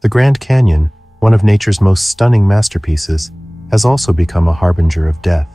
The Grand Canyon, one of nature's most stunning masterpieces, has also become a harbinger of death.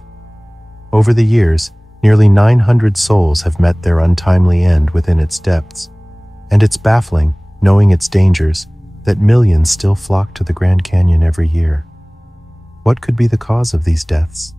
Over the years, nearly 900 souls have met their untimely end within its depths, and it's baffling, knowing its dangers, that millions still flock to the Grand Canyon every year. What could be the cause of these deaths?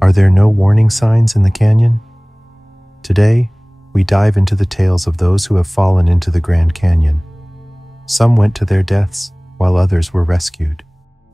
Are there no warning signs in the canyon? Today, we dive into the tales of those who have fallen into the Grand Canyon. Some went to their deaths, while others were rescued.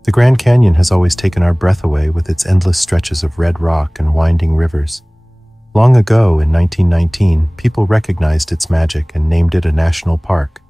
The Grand Canyon has always taken our breath away with its endless stretches of red rock and winding rivers. Long ago, in 1919, people recognized its magic and named it a national park.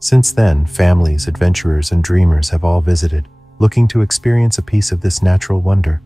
Since then, families, adventurers, and dreamers have all visited, looking to experience a piece of this natural wonder.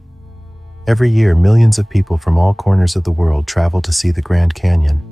Every year, millions of people from all corners of the world travel to see the Grand Canyon.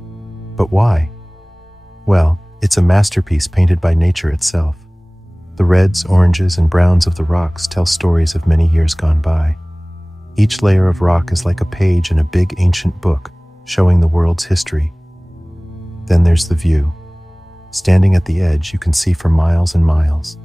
But why? Well, it's a masterpiece painted by nature itself. The reds, oranges, and browns of the rocks tell stories of many years gone by. Each layer of rock is like a page in a big ancient book showing the world's history. Then there's the view. Standing at the edge, you can see for miles and miles.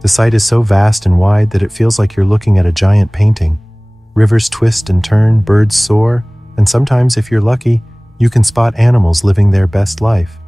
The site is so vast and wide that it feels like you're looking at a giant painting. Rivers twist and turn, birds soar, and sometimes, if you're lucky, you can spot animals living their best life.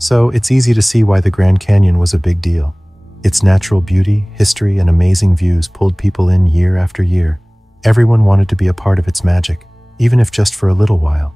So it's easy to see why the Grand Canyon was a big deal. Its natural beauty, history, and amazing views pulled people in year after year. Everyone wanted to be a part of its magic, even if just for a little while.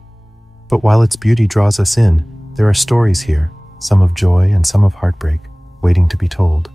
But while its beauty draws us in, there are stories here some of joy and some of heartbreak, waiting to be told.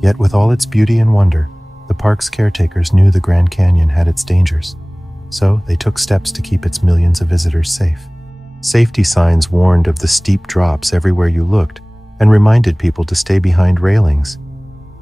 Yet, with all its beauty and wonder, the park's caretakers knew the Grand Canyon had its dangers, so they took steps to keep its millions of visitors safe. Safety signs warned of the steep drops everywhere you looked and reminded people to stay behind railings.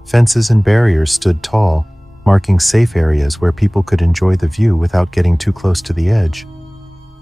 Fences and barriers stood tall, marking safe areas where people could enjoy the view without getting too close to the edge.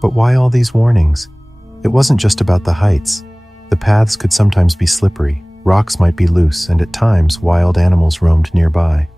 But why all these warnings? It wasn't just about the heights. The paths could sometimes be slippery, rocks might be loose, and at times wild animals roamed nearby.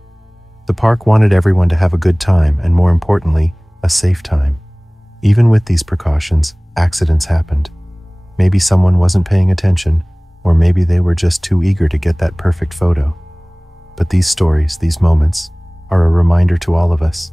The park wanted everyone to have a good time and, more importantly, a safe time. Even with these precautions, accidents happened. Maybe someone wasn't paying attention, or maybe they were just too eager to get that perfect photo. But these stories, these moments, are a reminder to all of us.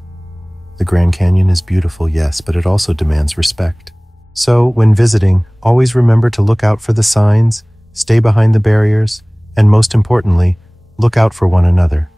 The Grand Canyon is beautiful, yes, but it also demands respect. So, when visiting, always remember to look out for the signs, stay behind the barriers, and most importantly, look out for one another.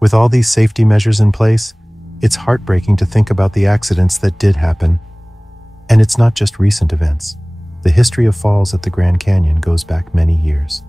With all these safety measures in place, it's heartbreaking to think about the accidents that did happen. And it's not just recent events. The history of falls at the Grand Canyon goes back many years.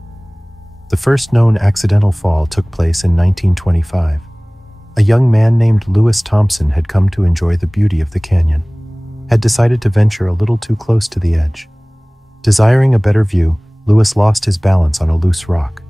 The first known accidental fall took place in 1925. A young man named Lewis Thompson had come to enjoy the beauty of the canyon had decided to venture a little too close to the edge. Desiring a better view, Lewis lost his balance on a loose rock.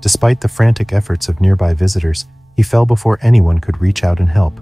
Despite the frantic efforts of nearby visitors, he fell before anyone could reach out and help.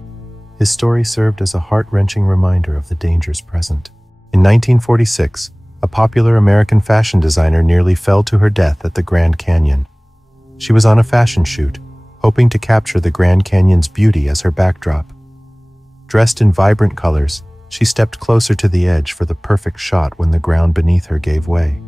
His story served as a heart wrenching reminder of the dangers present. In 1946, a popular American fashion designer nearly fell to her death at the Grand Canyon. She was on a fashion shoot, hoping to capture the Grand Canyon's beauty as her backdrop. Dressed in vibrant colors, she stepped closer to the edge for the perfect shot when the ground beneath her gave way.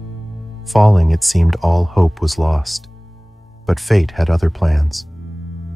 Falling, it seemed all hope was lost. But fate had other plans.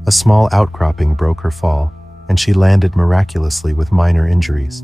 A small outcropping broke her fall, and she landed miraculously with minor injuries.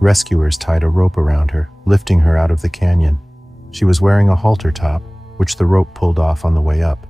Rescuers tied a rope around her, lifting her out of the canyon. She was wearing a halter top, which the rope pulled off on the way up.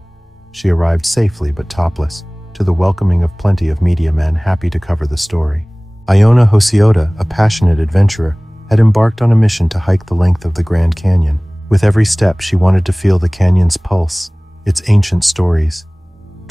She arrived safely but topless, to the welcoming of plenty of media men happy to cover the story. Iona Hosiota, a passionate adventurer, had embarked on a mission to hike the length of the Grand Canyon. With every step, she wanted to feel the canyon's pulse, its ancient stories.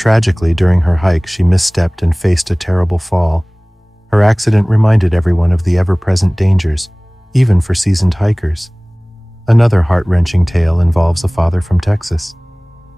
Tragically, during her hike, she misstepped and faced a terrible fall. Her accident reminded everyone of the ever present dangers, even for seasoned hikers. Another heart wrenching tale involves a father from Texas.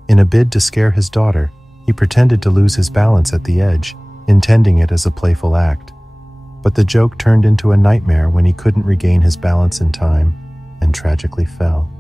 In a bid to scare his daughter, he pretended to lose his balance at the edge, intending it as a playful act. But the joke turned into a nightmare when he couldn't regain his balance in time and tragically fell.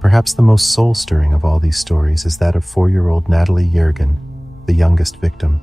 Perhaps the most soul stirring of all these stories is that of four year old Natalie Yergin, the youngest victim.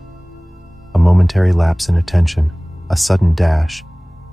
A momentary lapse in attention, a sudden dash,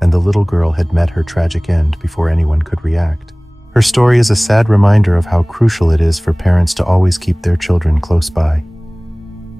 and the little girl had met her tragic end before anyone could react. Her story is a sad reminder of how crucial it is for parents to always keep their children close by.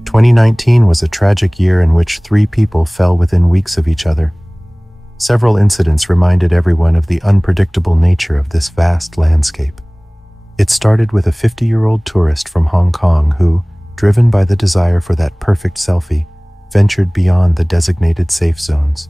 2019 was a tragic year in which three people fell within weeks of each other. Several incidents reminded everyone of the unpredictable nature of this vast landscape. It started with a 50 year old tourist from Hong Kong who, driven by the desire for that perfect selfie, ventured beyond the designated safe zones.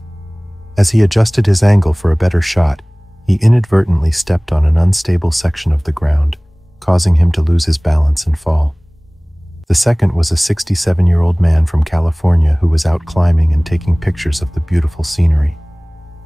As he adjusted his angle for a better shot, he inadvertently stepped on an unstable section of the ground, causing him to lose his balance and fall. The second was a 67 year old man from California who was out climbing and taking pictures of the beautiful scenery.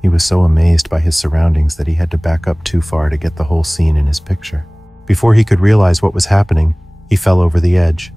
He was so amazed by his surroundings that he had to back up too far to get the whole scene in his picture. Before he could realize what was happening, he fell over the edge.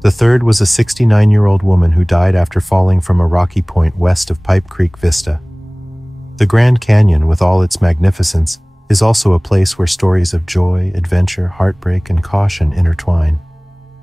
The third was a 69 year old woman who died after falling from a rocky point west of Pipe Creek Vista. The Grand Canyon, with all its magnificence, is also a place where stories of joy, adventure, heartbreak, and caution intertwine.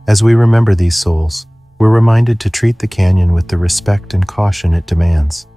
As we remember these souls, we're reminded to treat the canyon with the respect and caution it demands.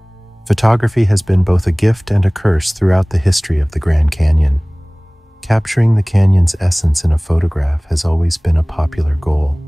Photography has been both a gift and a curse throughout the history of the Grand Canyon. Capturing the canyon's essence in a photograph has always been a popular goal.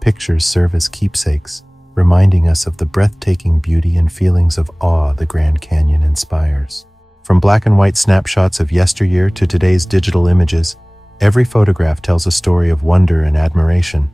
Pictures serve as keepsakes, reminding us of the breathtaking beauty and feelings of awe the Grand Canyon inspires. From black and white snapshots of yesteryear to today's digital images, every photograph tells a story of wonder and admiration.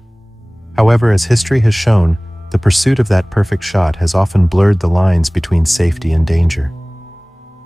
However, as history has shown, the pursuit of that perfect shot has often blurred the lines between safety and danger.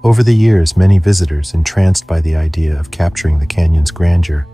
Over the years, many visitors, entranced by the idea of capturing the canyon's grandeur,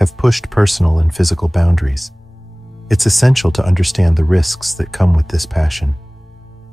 have pushed personal and physical boundaries. It's essential to understand the risks that come with this passion.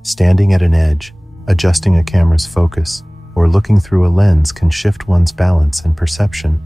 Standing at an edge, adjusting a camera's focus, or looking through a lens can shift one's balance and perception.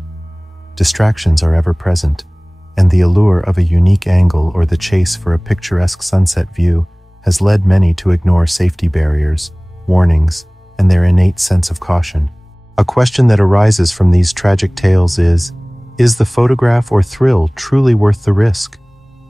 Distractions are ever present, and the allure of a unique angle or the chase for a picturesque sunset view has led many to ignore safety barriers, warnings, and their innate sense of caution. A question that arises from these tragic tales is Is the photograph or thrill truly worth the risk?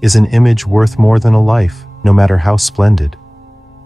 Is an image worth more than a life, no matter how splendid?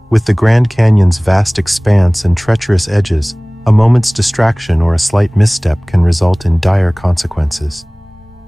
With the Grand Canyon's vast expanse and treacherous edges, a moment's distraction or a slight misstep can result in dire consequences.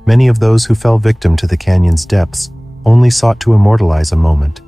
Many of those who fell victim to the canyon's depths only sought to immortalize a moment,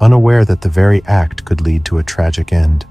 unaware that the very act could lead to a tragic end.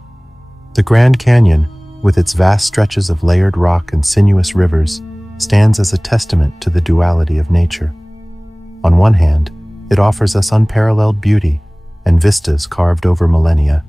The Grand Canyon, with its vast stretches of layered rock and sinuous rivers, stands as a testament to the duality of nature. On one hand, it offers us unparalleled beauty and vistas carved over millennia,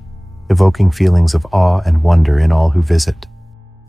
evoking feelings of awe and wonder in all who visit.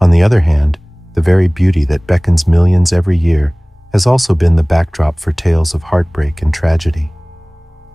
On the other hand, the very beauty that beckons millions every year has also been the backdrop for tales of heartbreak and tragedy.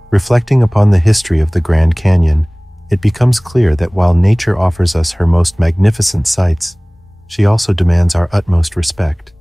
Reflecting upon the history of the Grand Canyon, it becomes clear that while nature offers us her most magnificent sights, she also demands our utmost respect.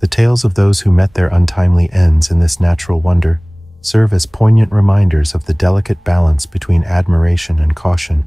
The tales of those who met their untimely ends in this natural wonder serve as poignant reminders of the delicate balance between admiration and caution.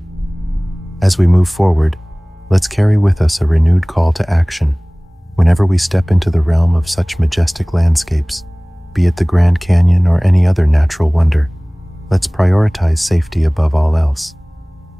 As we move forward, let's carry with us a renewed call to action. Whenever we step into the realm of such majestic landscapes, be it the Grand Canyon or any other natural wonder, let's prioritize safety above all else.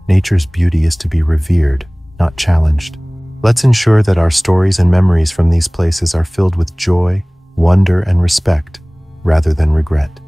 Nature's beauty is to be revered, not challenged. Let's ensure that our stories and memories from these places are filled with joy, wonder, and respect, rather than regret.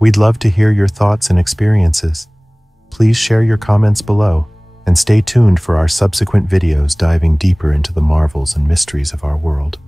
We'd love to hear your thoughts and experiences. Please share your comments below and stay tuned for our subsequent videos diving deeper into the marvels and mysteries of our world.